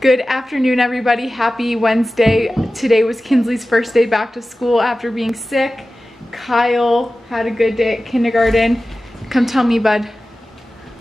Good afternoon, everybody. Happy Wednesday. Today was Kinsley's first day back to school after being sick. Kyle had a good day at kindergarten. Come tell me, bud.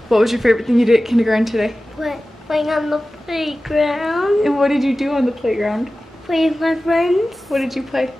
What was your favorite thing you did at kindergarten today? Play, playing on the playground. And what did you do on the playground? Playing with my friends. What did you play?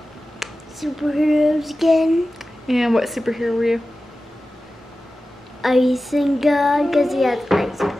Superheroes again. And what superhero were you? Icing guy because he has ice.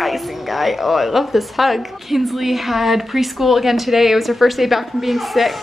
Icing guy. Oh, I love this hug. Kinsley had preschool again today. It was her first day back from being sick.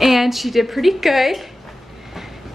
And she did pretty good.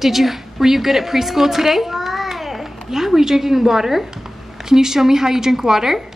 Did you, were you good at preschool today? Water. Yeah, were you drinking water? Can you show me how you drink water?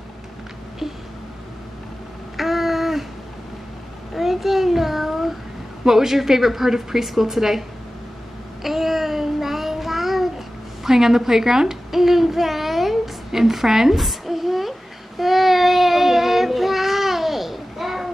Uh, I don't know. What was your favorite part of preschool today? And my. Playing on the playground? And friends. And friends? Mm-hmm. play.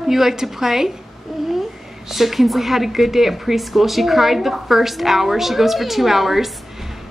You like to play? Mm-hmm. So Kinsley had a good day at preschool. She cried the first hour. She goes for two hours.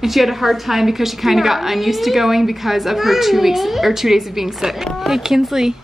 And she had a hard time because she kind of got unused to going because of her two weeks or two days of being sick. Hey Kinsley,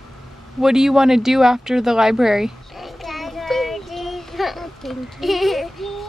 what do you want to do after the library?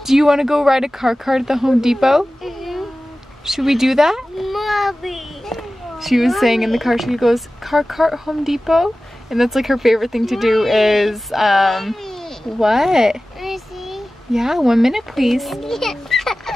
Do you want to go ride a car cart at the Home Depot? Should we do that? Mommy. She was saying in the car, she goes, car cart Home Depot? And that's like her favorite thing to do is, um, what? Yeah, one minute please.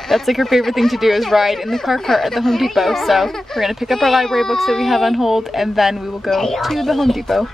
That's like her favorite thing to do is ride in the car cart at the Home Depot. So we're gonna pick up our library books that we have on hold and then we will go to the Home Depot.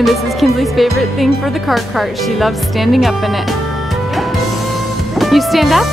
And this is Kinsley's favorite thing for the car cart. She loves standing up in it. You stand up?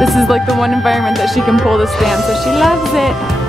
This is like the one environment that she can pull to stand, so she loves it.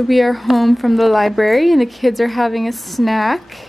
So we are home from the library and the kids are having a snack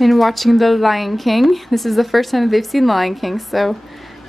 and watching The Lion King. This is the first time they've seen Lion King, so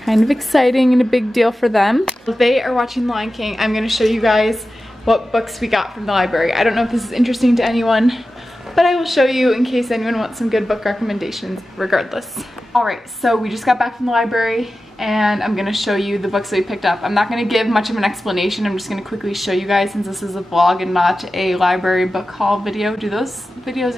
kind of exciting and a big deal for them. They are watching Lion King. I'm going to show you guys what books we got from the library. I don't know if this is interesting to anyone, but I will show you in case anyone wants some good book recommendations regardless. Alright, so we just got back from the library and I'm gonna show you the books that we picked up. I'm not gonna give much of an explanation, I'm just gonna quickly show you guys since this is a vlog and not a library book haul video. Do those videos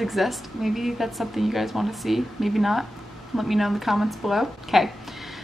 exist? Maybe that's something you guys wanna see, maybe not. Let me know in the comments below. Okay,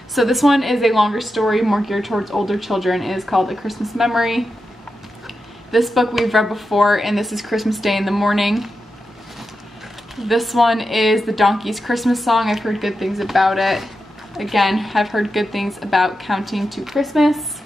so this one is a longer story, more geared towards older children. It is called A Christmas Memory. This book we've read before and this is Christmas Day in the Morning. This one is The Donkey's Christmas Song. I've heard good things about it. Again, I've heard good things about Counting to Christmas.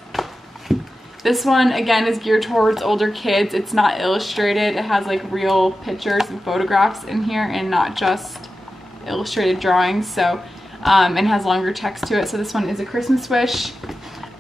This one, again, is geared towards older kids. It's not illustrated. It has like real pictures and photographs in here and not just illustrated drawings. So, um, and has longer text to it. So this one is A Christmas Wish.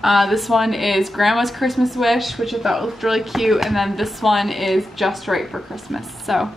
Uh, this one is Grandma's Christmas Wish, which I thought looked really cute. And then this one is Just Right for Christmas. So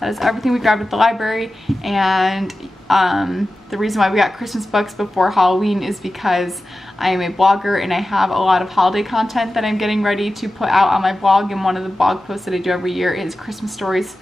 that is everything we grabbed at the library. And um, the reason why we got Christmas books before Halloween is because I am a blogger and I have a lot of holiday content that I'm getting ready to put out on my blog. And one of the blog posts that I do every year is Christmas stories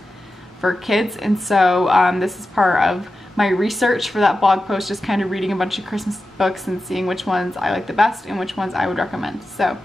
for kids. And so um, this is part of my research for that blog post, just kind of reading a bunch of Christmas books and seeing which ones I like the best and which ones I would recommend. So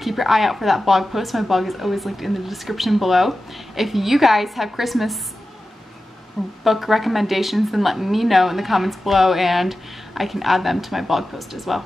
keep your eye out for that blog post. My blog is always linked in the description below. If you guys have Christmas book recommendations, then let me know in the comments below and I can add them to my blog post as well.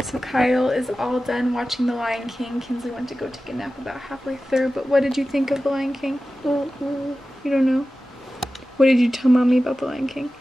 So Kyle is all done watching The Lion King. Kinsley went to go take a nap about halfway through, but what did you think of The Lion King? You don't know? What did you tell mommy about The Lion King?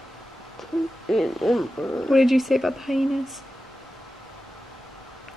What did you say about the hyenas?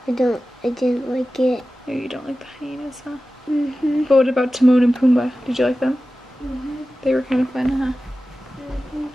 I don't, I didn't like it. No, you don't like the hyenas, huh? Mm-hmm. But what about Timon and Pumbaa? Did you like them? Mm-hmm. They were kind of fun, huh? Mm-hmm.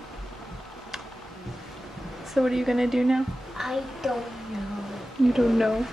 So what are you gonna do now? I don't know. You don't know.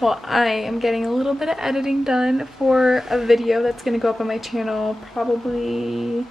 Well, I am getting a little bit of editing done for a video that's gonna go up on my channel probably,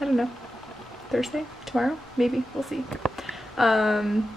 I don't know, Thursday, tomorrow, maybe, we'll see. Um,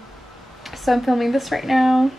so I'm filming this right now.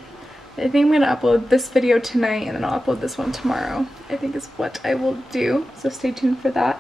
I think I'm gonna upload this video tonight and then I'll upload this one tomorrow. I think is what I will do, so stay tuned for that.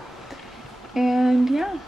And yeah,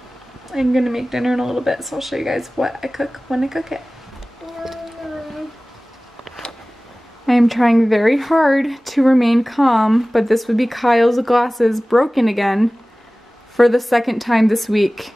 I'm gonna make dinner in a little bit, so I'll show you guys what I cook when I cook it. I am trying very hard to remain calm, but this would be Kyle's glasses broken again for the second time this week.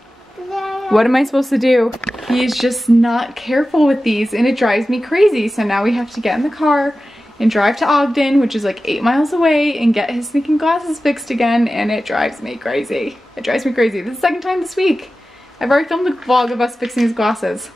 What am I supposed to do? He is just not careful with these and it drives me crazy. So now we have to get in the car and drive to Ogden, which is like eight miles away, and get his sneaking glasses fixed again, and it drives me crazy. It drives me crazy. This is the second time this week. I've already filmed a vlog of us fixing his glasses.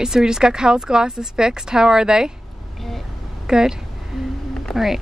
Alright, so we just got Kyle's glasses fixed. How are they? Good. Mm-hmm. Alright.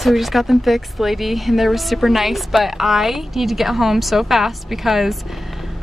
So we just got them fixed. Lady in there was super nice, but I need to get home so fast because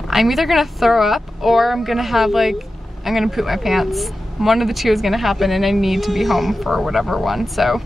I'm either gonna throw up or I'm gonna have like, I'm gonna poop my pants. One of the two is gonna happen and I need to be home for whatever one. So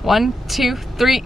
one, two, three.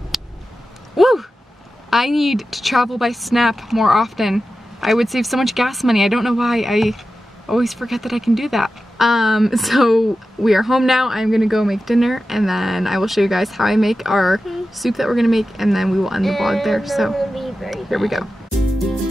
Woo! I need to travel by Snap more often. I would save so much gas money. I don't know why I always forget that I can do that. Um, so we are home now. I'm gonna go make dinner and then I will show you guys how I make our soup that we're gonna make and then we will end the vlog there. So here we go.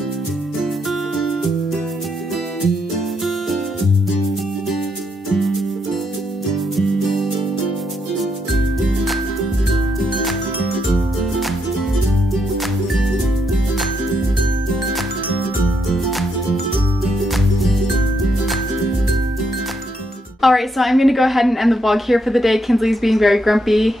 Alright, so I'm gonna go ahead and end the vlog here for the day. Kinsley's being very grumpy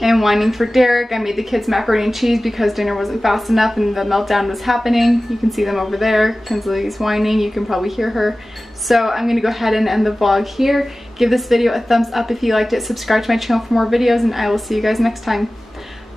and whining for Derek. I made the kids macaroni and cheese because dinner wasn't fast enough and the meltdown was happening. You can see them over there. Kinsley's whining. You can probably hear her. So I'm gonna go ahead and end the vlog here. Give this video a thumbs up if you liked it. Subscribe to my channel for more videos and I will see you guys next time.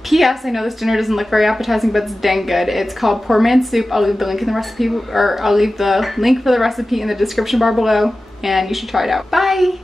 P.S. I know this dinner doesn't look very appetizing, but it's dang good. It's called poor man's soup. I'll leave the link in the recipe, or I'll leave the link for the recipe in the description bar below, and you should try it out. Bye!